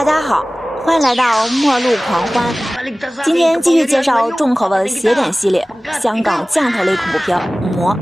大家好，欢迎来到末路狂欢。今天继续介绍重口的邪典系列，香港降头类恐怖片《魔》。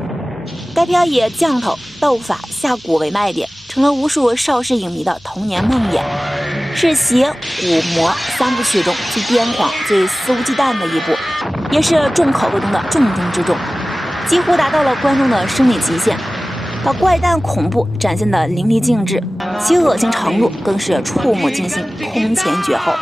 该片以降头、斗法、下蛊为卖点，成了无数邵氏影迷的童年梦魇，是邪、蛊、魔三部曲中最癫狂、最肆无忌惮的一部，也是重口味中的重中之重，几乎达到了观众的生理极限。把怪诞恐怖展现的淋漓尽致，其恶心程度更是触目惊心，空前绝后。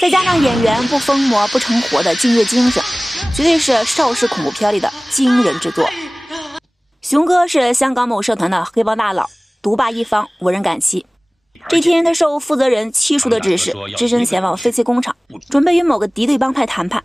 再加上演员不疯魔不成活的敬业精神，绝对是邵氏恐怖片里的惊人之作。熊哥是香港某社团的黑帮大佬，独霸一方，无人敢欺。这天，他受负责人七叔的指示，只身前往废弃工厂，准备与某个敌对帮派谈判，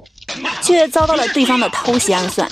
却遭到了对方的偷袭暗算。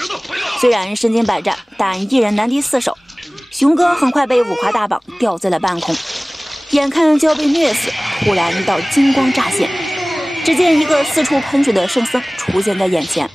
虽然身经百战，但一人难敌四手。熊哥很快被五花大绑吊在了半空，眼看就要被虐死，突然一道金光乍现，只见一个四处喷水的圣僧出现在眼前，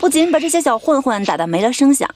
不仅把这些小混混打得没了声响，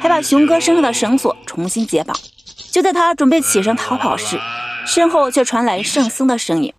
还把熊哥身上的绳索重新解绑。就在他准备起身逃跑时，身后却传来圣僧的声音：“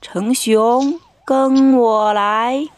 成熊，跟我来！”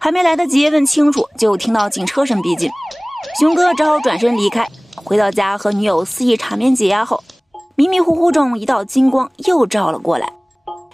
还没来得及问清楚，就听到警车声逼近，熊哥只好转身离开。回到家和女友肆意缠绵解压后，迷迷糊糊中一道金光又照了过来。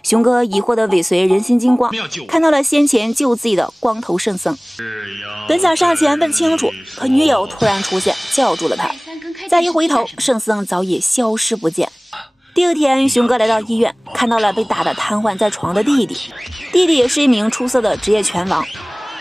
熊哥疑惑地尾随人心金光，看到了先前救自己的光头圣僧，本想上前问清楚，可女友突然出现，叫住了他。再一回头，圣僧早已消失不见。第二天，熊哥来到医院，看到了被打得瘫痪在床的弟弟。弟弟是一名出色的职业拳王，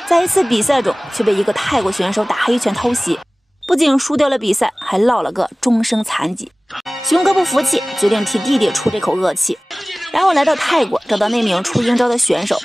在一次比赛中却被一个泰国选手打黑拳偷袭。不仅输掉了比赛，还落了个终生残疾。熊哥不服气，决定替弟弟出这口恶气，然后来到泰国，找到那名出英招的选手，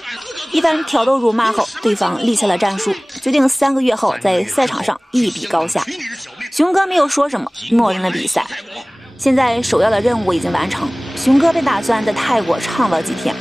一番挑逗辱骂后，对方立下了战书，决定三个月后在赛场上一比高下。熊哥没有说什么，默认了比赛。现在首要的任务已经完成，熊哥便打算在泰国畅玩几天。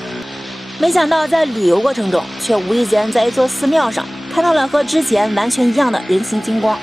没想到在旅游过程中，却无意间在一座寺庙上看到了和之前完全一样的人形金光。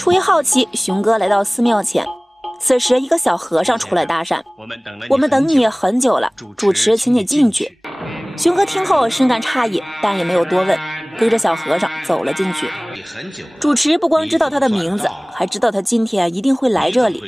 出于好奇，熊哥来到寺庙前。此时，一个小和尚出来搭讪：“我们等你很久了，主持请你进去。”熊哥听后深感诧异，但也没有多问，跟着小和尚走了进去。主持不光知道他的名字，还知道他今天一定会来这里，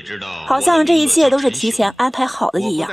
好像这一切都是提前安排好的一样。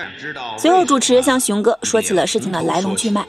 随后，主持向熊哥说起了事情的来龙去脉。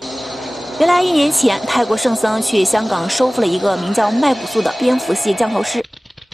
原来，一年前，泰国圣僧去香港收复了一个名叫麦古素的蝙蝠系降头师。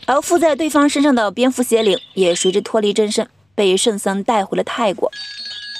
而附在对方身上的蝙蝠邪灵也随之脱离真身，被圣僧带回了泰国。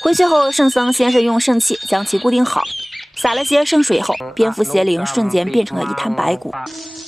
回去后，圣僧先是用圣器将其固定好，洒了些圣水后，蝙蝠邪灵瞬间变成了一滩白骨。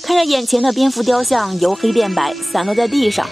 看着眼前的蝙蝠雕像由黑变白，散落在地上，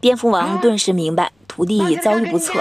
蝙蝠王顿时明白徒弟遭遇不测，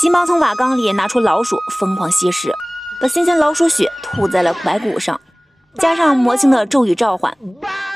急忙从瓦缸里拿出老鼠，疯狂吸食，把新鲜老鼠血吐在了白骨上，加上魔性的咒语召唤，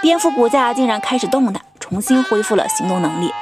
蝙蝠骨架竟然开始动弹。重新恢复了行动能力。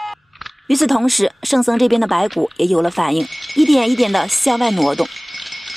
与此同时，圣僧这边的白骨也有了反应，一点一点地向外挪动。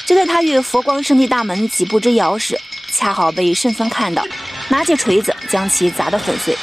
就在他与佛光圣地大门几步之遥时，恰好被圣僧看到，拿起锤子将其砸得粉碎。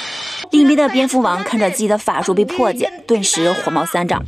另一边的蝙蝠王看着自己的法术被破解，顿时火冒三丈，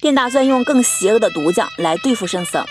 便打算用更邪恶的毒酱来对付圣僧。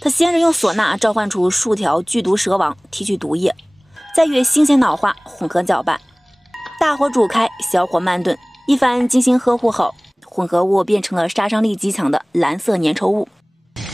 他先是用唢呐召唤出数条剧毒蛇王，提取毒液，再与新鲜脑花混合搅拌。大火煮开，小火慢炖，一番精心呵护后，混合物变成了杀伤力极强的蓝色粘稠物。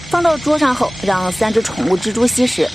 放到桌上后，让三只宠物蜘蛛吸食。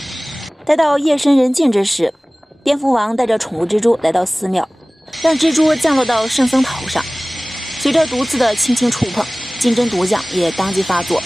待到夜深人静之时，蝙蝠王带着宠物蜘蛛来到寺庙，让蜘蛛降落到圣僧头上。随着毒刺的轻轻触碰，金针毒将也当即发作。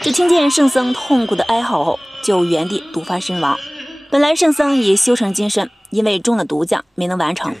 只听见圣僧痛苦的哀嚎后，就原地毒发身亡。本来圣僧已修成金身。因为中了毒将，没能完成。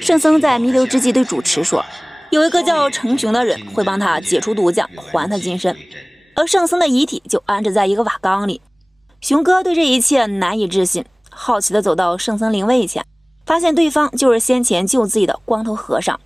圣僧在弥留之际对主持说：“有一个叫成雄的人会帮他解除毒将，还他金身。”而圣僧的遗体就安置在一个瓦缸里。熊哥对这一切难以置信，好奇地走到圣僧灵位前，发现对方就是先前救自己的光头和尚。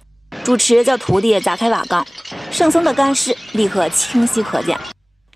主持叫徒弟砸开瓦缸，圣僧的干尸立刻清晰可见。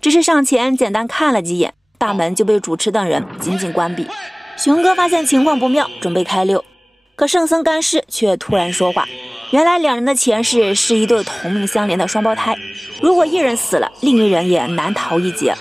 只是上前简单看了几眼，大门就被主持等人紧紧关闭。熊哥发现情况不妙，准备开溜，可圣僧干尸却突然说话。原来两人的前世是一对同命相连的双胞胎，如果一人死了，另一人也难逃一劫。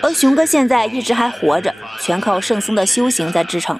而熊哥现在一直还活着，全靠圣僧的修行在支撑。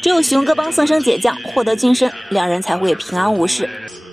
只有熊哥帮圣僧解降，获得金身，两人才会平安无事。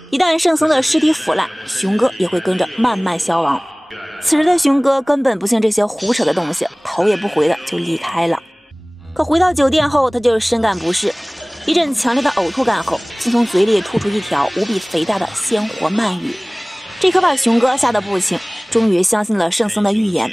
一旦圣僧的尸体腐烂，熊哥也会跟着慢慢消亡。此时的熊哥根本不信这些胡扯的东西，头也不回的就离开了。可回到酒店后，他就深感不适，一阵强烈的呕吐感后，竟从嘴里吐出一条无比肥大的鲜活鳗鱼。这可把熊哥吓得不轻，终于相信了圣僧的预言。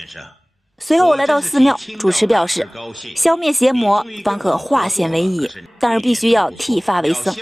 随后来到寺庙，主持表示，消灭邪魔方可化险为夷，但是必须要剃发为僧。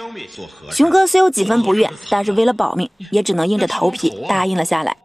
熊哥虽有几分不愿，但是为了保命，也只能硬着头皮答应了下来。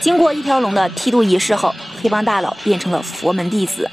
经过一条龙的剃度仪式后，黑帮大佬变成了佛门弟子。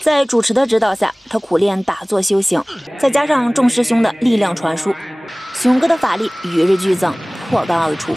在主持的指导下，他苦练打坐修行，再加上众师兄的力量传输，熊哥的法力与日俱增，破缸而出。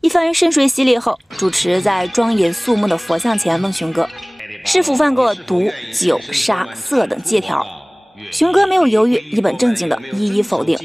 一番深水洗礼后，主持在庄严肃穆的佛像前问熊哥：“是否犯过毒、酒、杀、色等戒条？”熊哥没有犹豫，一本正经的一一否定。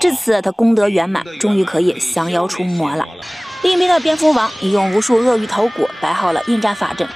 至此，他功德圆满，终于可以降妖除魔了。另一边的蝙蝠王已用无数鳄鱼头骨摆好了应战法阵，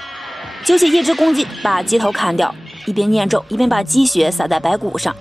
揪起一只公鸡，把鸡头砍掉，一边念咒，一边把积雪撒在白骨上。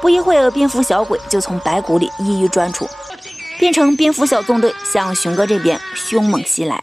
不一会儿，蝙蝠小鬼就从白骨里一一钻出。变成蝙蝠小纵队向熊哥这边凶猛袭来，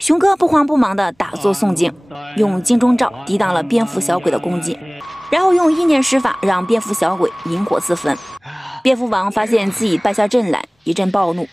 熊哥不慌不忙地打坐诵经，用金钟罩抵挡了蝙蝠小鬼的攻击，然后用意念施法让蝙蝠小鬼引火自焚。蝙蝠王发现自己败下阵来，一阵暴怒，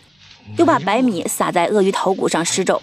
又把白米撒在鳄鱼头骨上施咒，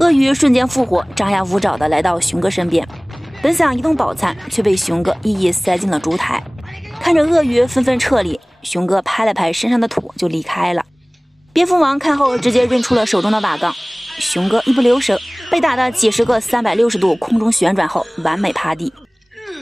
鳄鱼瞬间复活，张牙舞爪地来到熊哥身边，本想移动饱餐，却被熊哥一一塞进了烛台。看着鳄鱼纷纷撤离。熊哥拍了拍身上的土，就离开了。蝙蝠王看后，直接认出了手中的瓦缸。熊哥一不留神，被打的几十个三百六十度空中旋转后，完美趴地。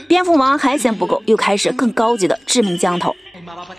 蝙蝠王还嫌不够，又开始更高级的致命降头。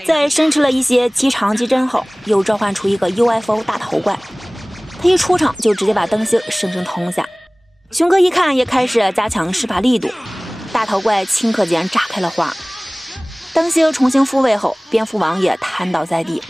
在生吃了一些鸡肠鸡胗后，又召唤出一个 UFO 大头怪。他一出场就直接把灯芯生生通下。熊哥一看，也开始加强施法力度。大头怪顷刻间炸开了花。灯芯重新复位后，蝙蝠王也瘫倒在地，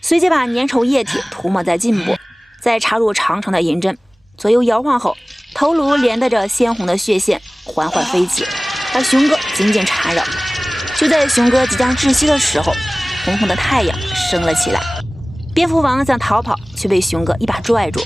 随即把粘稠液体涂抹在颈部，再插入长长的银针，左右摇晃后，头颅连带着鲜红的血线缓缓飞起，把熊哥紧紧缠绕。就在熊哥即将窒息的时候，红红的太阳升了起来。蝙蝠王想逃跑，却被熊哥一把拽住。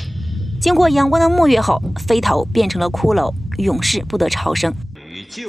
经过阳光的沐浴后，飞头变成了骷髅，永世不得超生。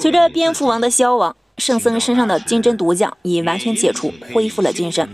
随着蝙蝠王的消亡。圣僧身上的金针毒将已完全解除，恢复了金身，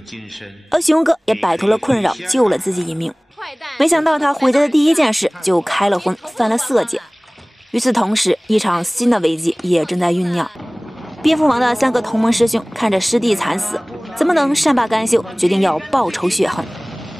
而熊哥也摆脱了困扰，救了自己一命。没想到他回家的第一件事就开了荤，犯了色戒。与此同时，一场新的危机也正在酝酿。蝙蝠王的三个同门师兄看着师弟惨死，怎么能善罢甘休？决定要报仇雪恨。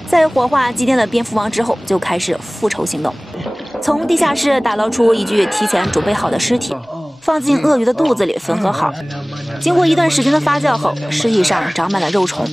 在火化祭奠了蝙蝠王之后，就开始复仇行动，从地下室打捞出一具提前准备好的尸体。放进鳄鱼的肚子里缝合好，经过一段时间的发酵后，尸体上长满了肉虫。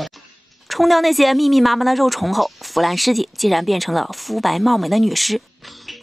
冲掉那些密密麻麻的肉虫后，腐烂尸体竟然变成了肤白貌美的女尸。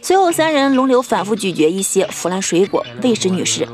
随后，三人轮流反复咀嚼一些腐烂水果喂食女尸，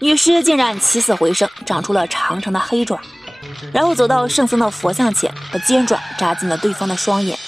女尸竟然起死回生，长出了长长的黑爪。然后走到圣僧的佛像前，把尖爪扎进了对方的双眼。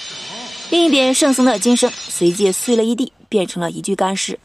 另一边，圣僧的金身随即碎了一地，变成了一具干尸。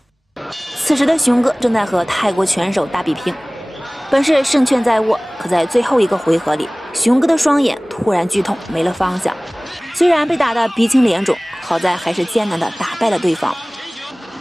此时的熊哥正在和泰国拳手打比拼，本是胜券在握，可在最后一个回合里，熊哥的双眼突然剧痛，没了方向。虽然被打得鼻青脸肿，好在还是艰难地打败了对方。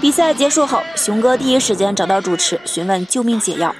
比赛结束后，熊哥第一时间找到主持询问救命解药，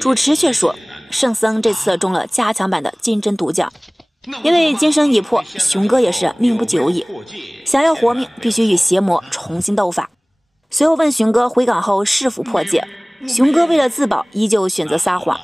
主持却说圣僧这次中了加强版的金针毒将，因为金身已破，熊哥也是命不久矣，想要活命，必须与邪魔重新斗法。随后问熊哥回港后是否破戒，熊哥为了自保，依旧选择撒谎。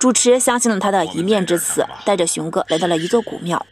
主持相信了他的一面之词，带着熊哥来到了一座古庙，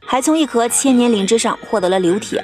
还从一棵千年灵芝上获得了流铁，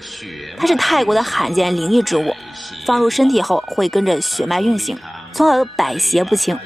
它是泰国的罕见灵异植物，放入身体后会跟着血脉运行，从而百邪不侵。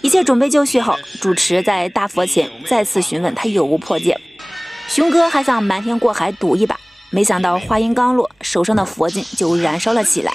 一切准备就绪后，主持在大佛前再次询问他有无破戒，熊哥还想瞒天过海赌一把。没想到话音刚落，手上的佛经就燃烧了起来。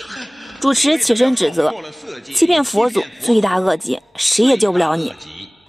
主持起身指责：“欺骗佛祖，罪大恶极，谁也救不了你。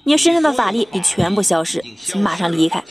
你身上的法力已全部消失，请马上离开。”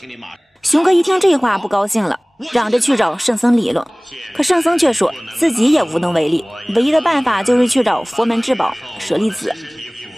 熊哥一听这话，不高兴了，嚷着去找圣僧理论。可圣僧却说自己也无能为力，唯一的办法就是去找佛门至宝舍利子。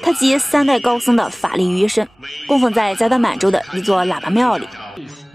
他集三代高僧的法力于一身，供奉在加德满州的一座喇叭庙里。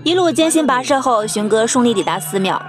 一路艰辛跋涉后，熊哥顺利抵达寺庙，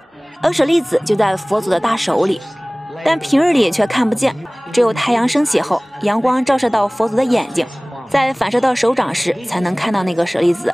而舍利子就在佛祖的大手里，但平日里却看不见，只有太阳升起后，阳光照射到佛祖的眼睛，再反射到手掌时，才能看到那个舍利子。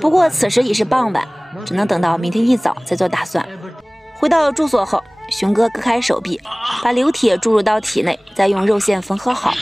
不过此时已是傍晚，只能等到明天一早再做打算。回到住所后，熊哥割开手臂，把流铁注入到体内，再用肉馅缝合好。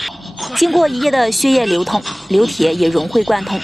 经过一夜的血液流通，硫铁也融会贯通。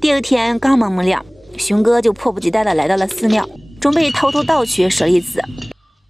第二天刚蒙蒙亮，熊哥就迫不及待地来到了寺庙，准备偷偷盗取舍利子。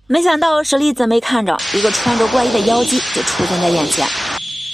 没想到舍利子没看着，一个穿着怪衣的妖姬就出现在眼前。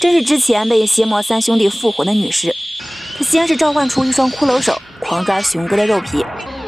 真是之前被邪魔三兄弟复活的女尸。她先是召唤出一双骷髅手，狂抓熊哥的肉皮，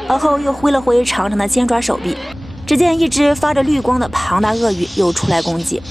而后又挥了挥长长的尖爪手臂，只见一只发着绿光的庞大鳄鱼又出来攻击。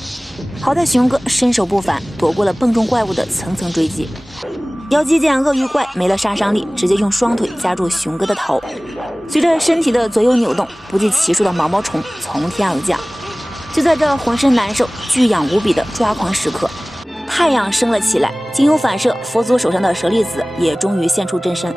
好在熊哥身手不凡，躲过了笨重怪物的层层追击。妖姬见鳄鱼怪没了杀伤力，直接用双腿夹住熊哥的头，随着身体的左右扭动，不计其数的毛毛虫从天而降。就在这浑身难受、巨痒无比的抓狂时刻，太阳升了起来，经由反射，佛祖手上的舍利子也终于现出真身，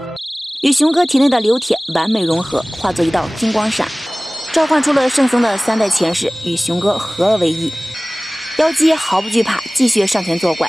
与熊哥体内的硫铁完美融合，化作一道金光闪，召唤出了圣僧的三代前世，与熊哥合二为一。妖姬毫不惧怕，继续上前作怪，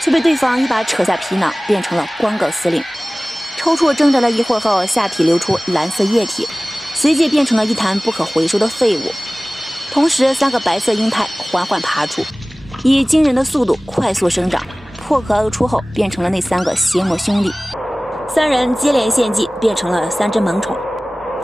却被对方一把扯下皮囊，变成了光葛司令。抽搐挣扎了一会儿后，下体流出蓝色液体，随即变成了一滩不可回收的废物。同时，三个白色婴胎缓缓爬出，以惊人的速度快速生长，破壳而出后变成了那三个邪魔兄弟。三人接连献祭，变成了三只萌宠，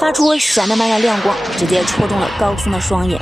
发出闪电般的亮光，直接戳中了高僧的双眼。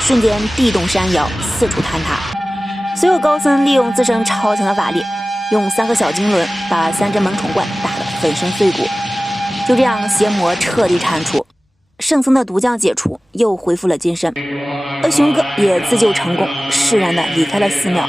瞬间地动山摇，四处坍塌。随后高僧利用自身超强的法力，用三个小金轮把三只萌宠怪打得粉身碎骨。就这样，邪魔彻底铲除，圣僧的毒将解除，又恢复了金身。而熊哥也自救成功，释然的离开了寺庙。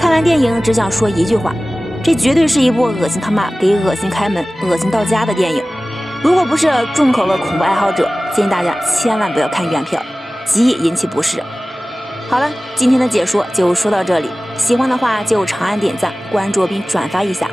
看完电影，只想说一句话：这绝对是一部恶心他妈给恶心开门、恶心到家的电影。如果不是重口味恐怖爱好者，建议大家千万不要看原片。极易引起不适。好了，今天的解说就说到这里，喜欢的话就长按点赞、关注并转发一下，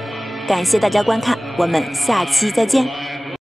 感谢大家观看，我们下期再见。